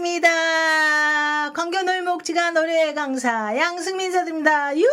반갑습니다. 광교놀목지가 노래 강사 양승민 인사드립니다. 유후!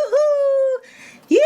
유후!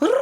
우르히히!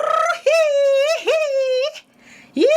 이히!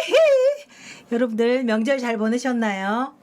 여러분들 명절 잘 보내셨나요?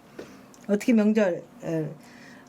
어떻게 명절 어,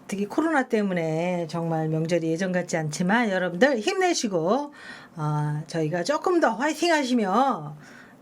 특히 코로나 때문에 정말 명절이 예전 같지 않지만 여러분들 힘내시고 어, 저희가 조금 더 화이팅 하시며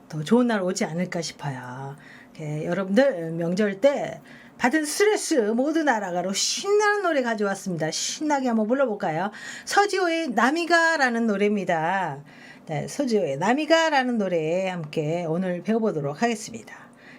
더 좋은 날 오지 않을까 싶어요. 예, 여러분들 명절 때 받은 스트레스 모두 날아가로 신나는 노래 가져왔습니다. 신나게 한번 불러볼까요? 서지호의 나미가라는 노래입니다. 네, 서지호의 나미가라는 노래 함께 오늘 배워보도록 하겠습니다.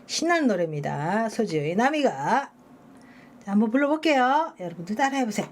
신나는 노래입니다. 서지호의. 자, 한번 불러볼게요. 여러분들 따라해보세요.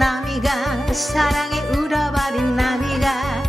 나미가 사랑에 울어버린 나미가.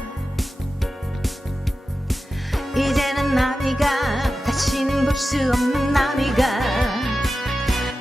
이제는 나미가 다시는 볼 수 없는 나미가.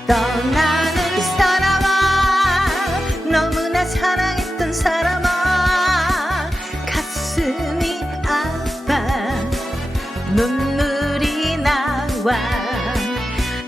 떠나는 사람아 너무나 사랑했던 사람아. 가슴이 아파 눈물이 나와.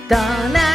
떠나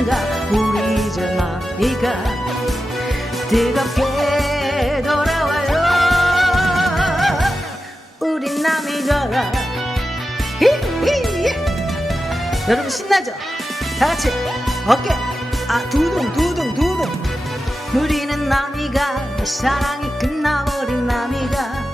수 없는가? 우리 이제 나이가 뜨겁게 돌아와요. 우리 남이가 여러분 신나죠? 다 같이 어깨. 아 두둥 두둥 두둥 우리는 나미가 사랑이 끝나버린 나미가.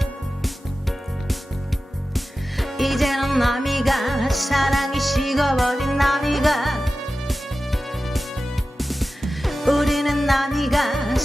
이제는 나미가 사랑이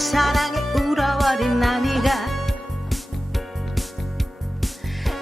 사랑에 울어버린 나미가.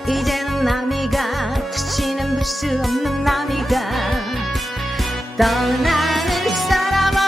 이제는 나미가 다시는 볼 수 없는 나미가. 떠나는 사람아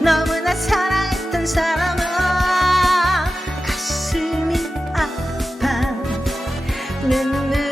너무나 사랑했던 사람아. 가슴이 아파. 눈물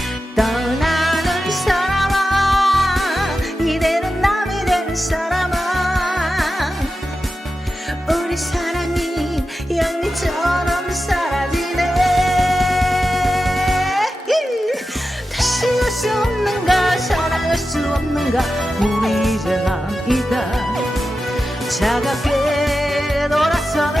차갑게 돌아서네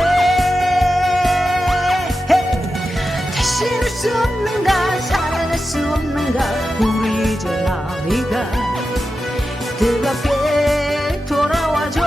다시 올수 없는가 사랑할 수 없는가 우리 이제 나이가 뜨겁게 돌아와줘.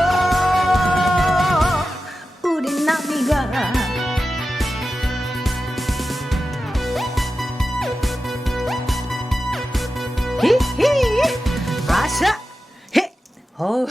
우리 나미가. 히히. 아싸. 해 어우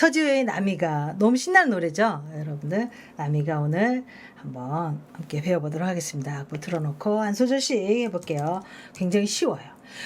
서지우의 나미가 너무 신나는 노래죠 여러분들 나미가 오늘 한번 함께 배워보도록 하겠습니다 악보 틀어놓고 한 소절씩 해볼게요 굉장히 쉬워요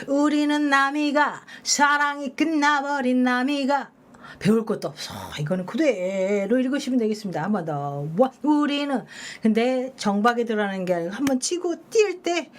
우리는 나미가 사랑이 끝나버린 나미가 배울 것도 없어. 이거는 그대로 읽으시면 되겠습니다. 한 번 더. 와, 우리는. 근데 정박에 들어가는 게 아니고 한 번 치고 뛸 때,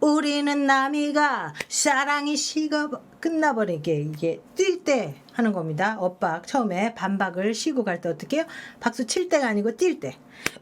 우리는 남이가 사랑이 식어 끝나버리게 이게 뛸 때 하는 겁니다. 엇박. 처음에 반박을 쉬고 갈 때 어떻게 해요? 박수 칠 때가 아니고 뛸 때.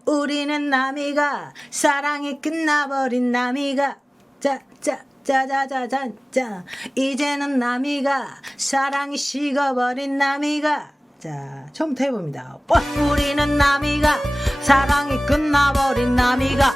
우리는 남이가 사랑이 끝나버린 남이가. 자, 자, 짜자자잔짜 이제는 남이가 사랑이 식어버린 남이가. 자 처음부터 해봅니다. 와, 우리는 남이가 사랑이 끝나버린 남이가.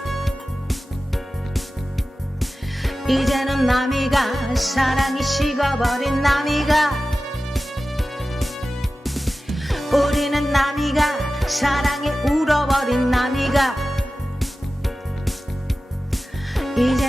이제는 남이가 사랑이 식어버린 남이가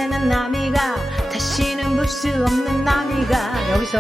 이제는 남이가 다시는 볼 수 없는 남이가 여기서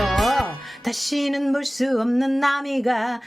다시는 볼 수 없는 남이가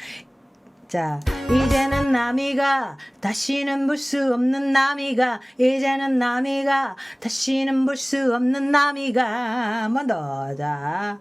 자, 이제는 남이가 다시는 볼 수 없는 남이가 이제는 남이가 다시는 볼 수 없는 남이가 한 번 더. 자.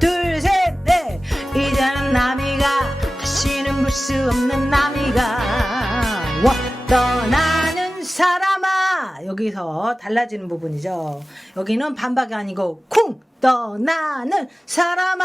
둘, 셋, 넷. 이제는 남이가 다시는 볼 수 없는 남이가 와 떠나는 사람아 여기서 달라지는 부분이죠. 여기는 반박이 아니고 쿵! 떠나는 사람아!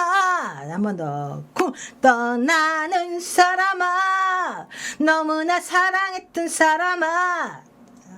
한 번 더. 쿵! 떠나는 사람아! 너무나 사랑했던 사람아!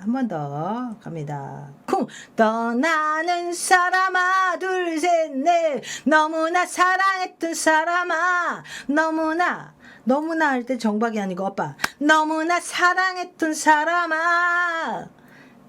한 번 더 갑니다. 쿵! 떠나는 사람아! 둘 셋 넷! 너무나 사랑했던 사람아! 너무나 너무나 할 때 정박이 아니고 오빠 너무나 사랑했던 사람아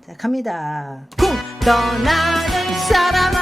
자 갑니다. 쿵! 떠나는 사람아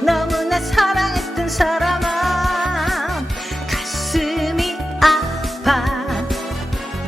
너무나 사랑했던 사람아 가슴이 아파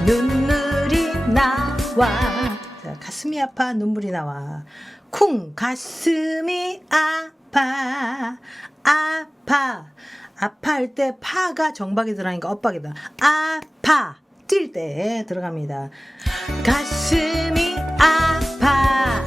눈물이 나와. 자, 가슴이 아파 눈물이 나와. 쿵! 가슴이 아파 아파. 아파할 때 파가 정박이 들어가니까 엇박이다 아파 뛸때 들어갑니다. 가슴이 아파.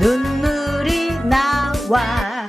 눈물이 나와.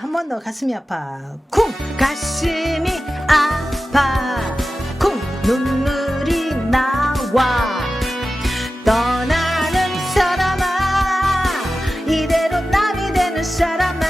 한 번 더 가슴이 아파. 쿵. 가슴이 아파. 쿵. 눈물이 나와. 떠나는 사람아. 이대로 남이 되는 사람아.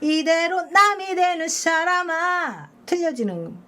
이대로 남이 되는 사람아. 틀려지는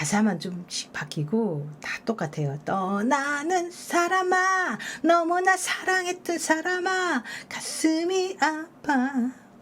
가사만 좀씩 바뀌고 다 똑같아요. 떠나는 사람아, 너무나 사랑했던 사람아, 가슴이 아파.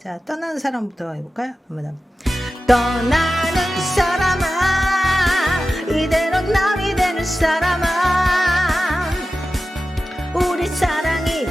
자, 떠나는 사람부터 해볼까요? 한번 떠나는 사람아, 이대로 남이 되는 사람아, 우리 사랑이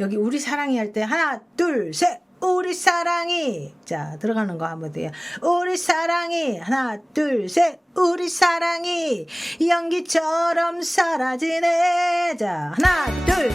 여기 우리 사랑이 할 때 하나, 둘, 셋. 우리 사랑이 자 들어가는 거 한번 돼요. 우리 사랑이 하나 둘 셋. 우리 사랑이 연기처럼 사라지네. 자 하나 둘.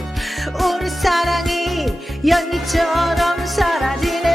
우리 사랑이 연기처럼 사라지네.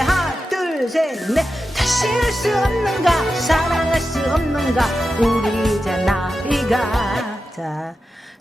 하나 둘 셋. 넷. 다시 할 수 없는가 사랑할 수 없는가 우리 이제 나이가 자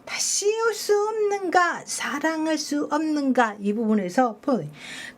다시 올수 없는가 사랑할 수 없는가 이 부분에서 포-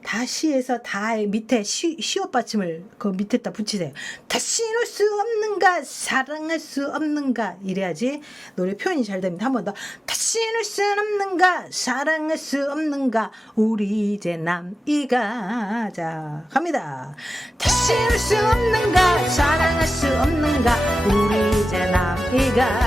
다시에서 다의 밑에 시, 시옷 받침을 그 밑에다 붙이세요. 다시 올수 없는가 사랑할 수 없는가 이래야지 노래 표현이 잘 됩니다. 한 번 더. 다시 올수 없는가 사랑할 수 없는가 우리 이제 남이가 자 갑니다. 다시 올수 없는가 사랑할 수 없는가 우리 이제 남이가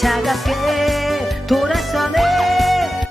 차갑게 돌아서네.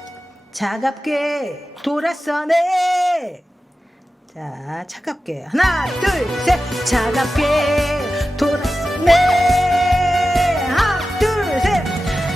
차갑게 돌아서네. 자 차갑게. 하나 둘 셋. 차갑게 돌아서네. 하나 둘 셋.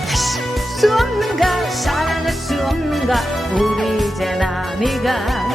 다시 수 없는가 사랑할 수 없는가. 우리 이제 남이가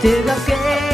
뜨겁게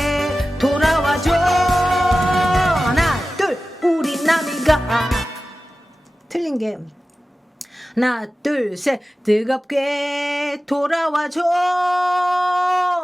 틀린 게. 하나 둘 셋. 뜨겁게 돌아와줘.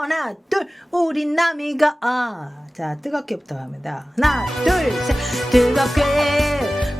하나 둘. 우리 남이가 아, 자 뜨겁게부터 합니다. 하나 둘 셋. 뜨겁게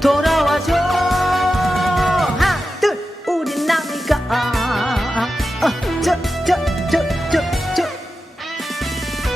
돌아와줘. 하나 둘. 우리 남이가 아, 아저저저 저 저 저.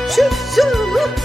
슈슈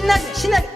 신나게 신나게.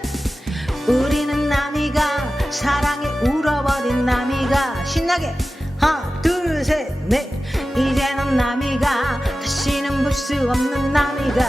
우리는 남이가 사랑에 울어버린 남이가 신나게. 하나 둘셋넷. 이제는 남이가 다시는 볼 수 없는 남이가.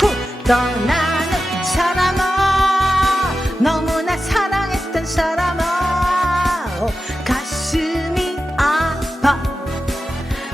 쿵 떠나는 사람아 너무나 사랑했던 사람아. 어, 가슴이 아파.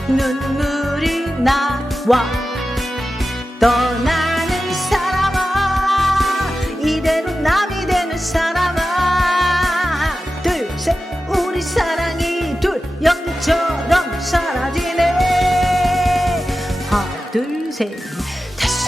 눈물이 나와. 떠나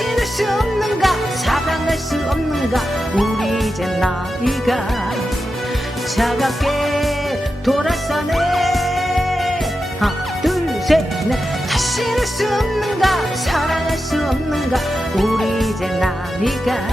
날수 없는가? 사랑할 수 없는가? 우리 이제 나이가 차갑게 돌아서네. 하나 둘셋넷. 다시 날수 없는가? 사랑할 수 없는가? 우리 이제 나이가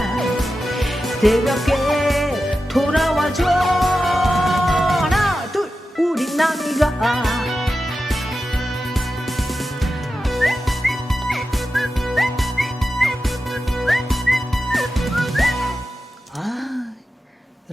뜨겁게 돌아와줘. 하나 둘. 우리 나이가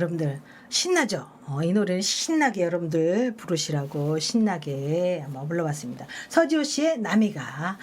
여러분들 신나죠? 어, 이 노래는 신나게 여러분들 부르시라고 신나게 한번 불러봤습니다. 서지호 씨의 나미가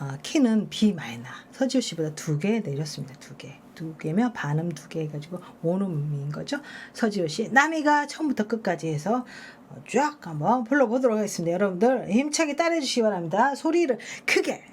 어, 키는 B 마이너. 서지호 씨보다 두 개 내렸습니다. 두 개. 두 개면 반음 두 개 해가지고 원음인 거죠. 서지호 씨 나미가 처음부터 끝까지 해서 어, 쫙 한번 불러보도록 하겠습니다. 여러분들 힘차게 따라해 주시기 바랍니다. 소리를 크게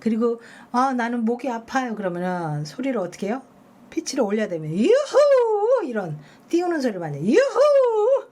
그리고 아 나는 목이 아파요 그러면은 소리를 어떻게 해요? 피치를 올려야 되면 유후! 이런 띄우는 많이 해요. 유후!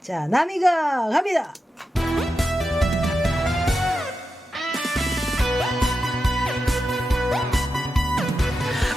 자 나미가 갑니다.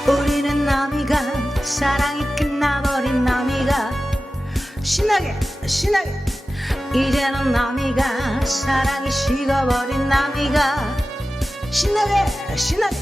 우리는 나미가 사랑이 끝나버린 나미가. 신나게 신나게. 이제는 나미가 사랑이 식어버린 나미가. 신나게 신나게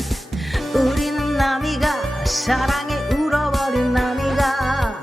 우리는 나미가 사랑에 울어버린 나미가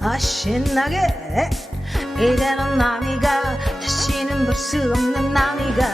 아 신나게 이제는 나미가 다시는 볼 수 없는 나미가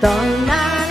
떠나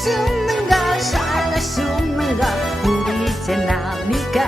수 없는가 사랑할 수 없는가. 우리 이제 나니까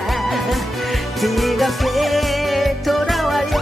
뜨겁게 돌아와요.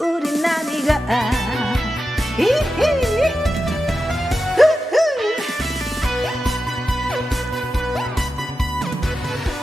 우리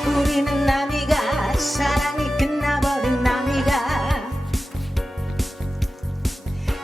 우리는 나미가 사랑이 끝나버린 나미가.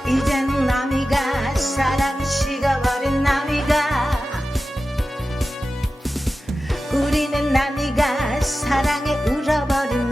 이제는 나미가 사랑 사랑에 울어버린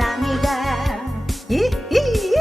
이히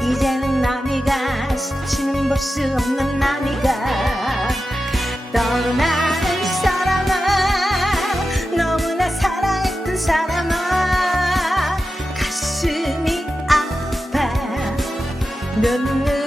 이제는 나미가 스치는 볼 수 없는 나미가. 떠나는 사람아 너무나 사랑했던 사람아. 가슴이 아파. 눈물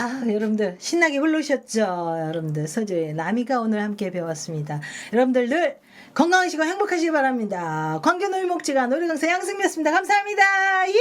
아, 여러분들 신나게 부르셨죠? 여러분들 서주의 나미가 오늘 함께 배웠습니다. 여러분들 늘 건강하시고 행복하시기 바랍니다. 광교노이목지가 노래강사 양승이었습니다. 감사합니다. 이히!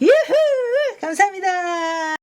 유후! 감사합니다.